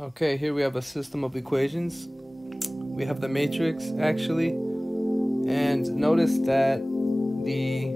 Okay, here we have a system of equations. We have the matrix actually, and notice that the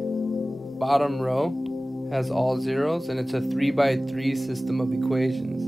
bottom row has all zeros and it's a 3 by 3 system of equations.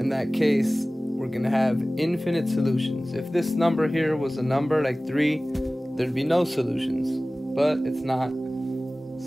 In that case, we're going to have infinite solutions. If this number here was a number like 3, there'd be no solutions, but it's not.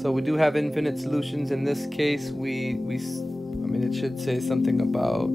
So we do have infinite solutions. In this case, we, we I mean, it should say something about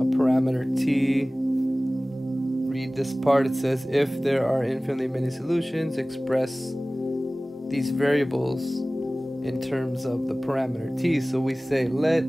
a parameter t. Read this part. It says if there are infinitely many solutions, express these variables in terms of the parameter t. So we say let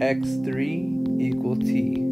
x3 equal t.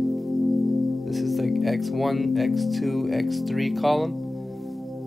This is like x1, x2, x3 column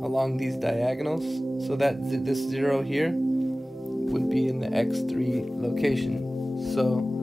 along these diagonals. So that this zero here would be in the x3 location. So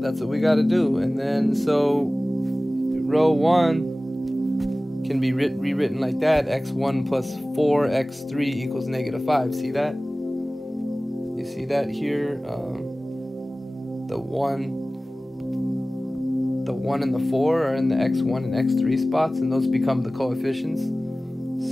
that's what we got to do. And then so row 1 can be writ rewritten like that. x1 plus 4x3 equals negative 5. See that? You see that here? Um, the 1 the 1 and the 4 are in the x1 and x3 spots and those become the coefficients.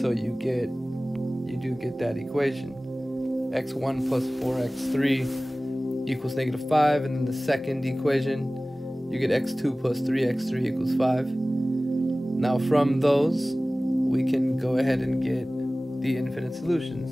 So you get you do get that equation. x1 plus 4x3 equals negative 5, and then the second equation, you get x2 plus 3x3 equals 5. Now from those, we can go ahead and get the infinite solutions.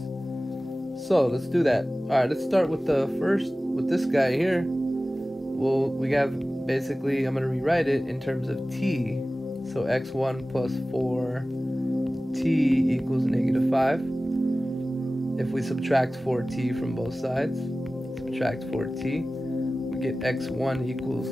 So let's do that. Alright, let's start with the first, with this guy here. Well, we have basically, I'm going to rewrite it in terms of t. So x1 plus 4t equals negative 5. If we subtract 4t from both sides, subtract 4t, we get x1 equals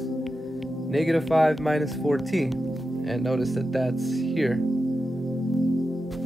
negative 5 minus 4t. And notice that that's here.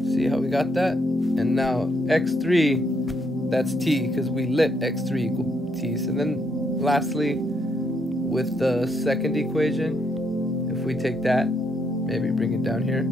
See how we got that? And now x3, that's t, because we lit x3 equal t. So then lastly, with the second equation, if we take that, maybe bring it down here.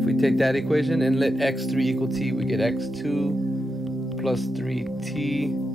If we take that equation and let x3 equal t, we get x2 plus 3t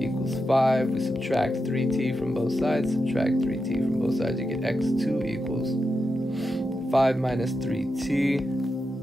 equals 5. We subtract 3t from both sides. Subtract 3t from both sides. You get x2 equals 5 minus 3t,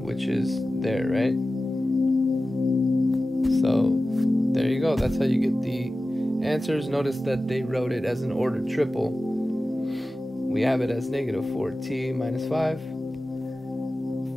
which is there, right? So there you go. That's how you get the answers. Notice that they wrote it as an ordered triple. We have it as negative 4t minus 5,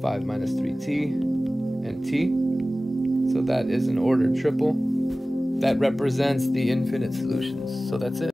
5 minus 3t, and t. So that is an ordered triple that represents the infinite solutions. So that's it.